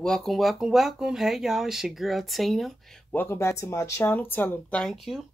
Welcome, welcome, welcome. Hey, y'all, it's your girl Tina. Welcome back to my channel. Tell Him thank you.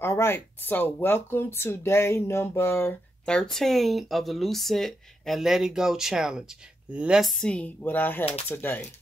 All right, so welcome to day number 13 of the Loose It and Let It Go challenge. Let's see what I have today.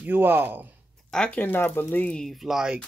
You all, I cannot believe, like,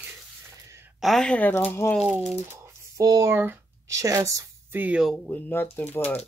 I had a whole four chests filled with nothing but,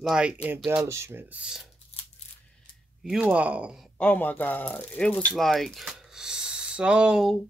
like, embellishments. You all, oh my God, it was like so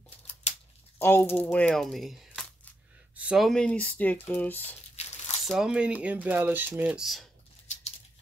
overwhelming. So many stickers, so many embellishments.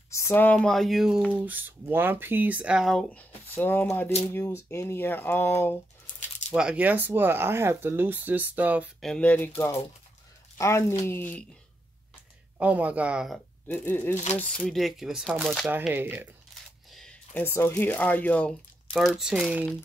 Some I used one piece out. Some I didn't use any at all. But guess what? I have to loose this stuff and let it go. I need, oh my God. It, it, it's just ridiculous how much I had. And so here are your 13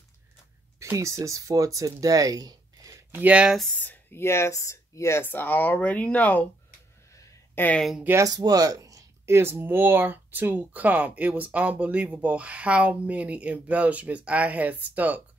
pieces for today. Yes, yes, yes. I already know. And guess what? Is more to come. It was unbelievable how many embellishments I had stuck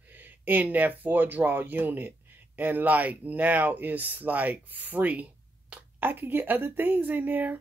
in that four draw unit. And like now it's like free. I could get other things in there.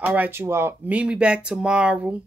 All right, you all. Meet me back tomorrow.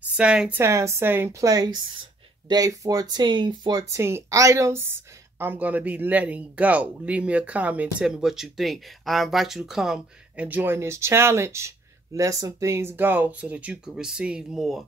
Same time, same place. Day 14, 14 items. I'm going to be letting go. Leave me a comment. Tell me what you think. I invite you to come and join this challenge. Let some things go so that you can receive more.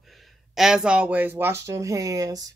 As always, wash them hands.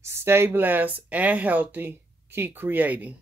Stay blessed and healthy. Keep creating.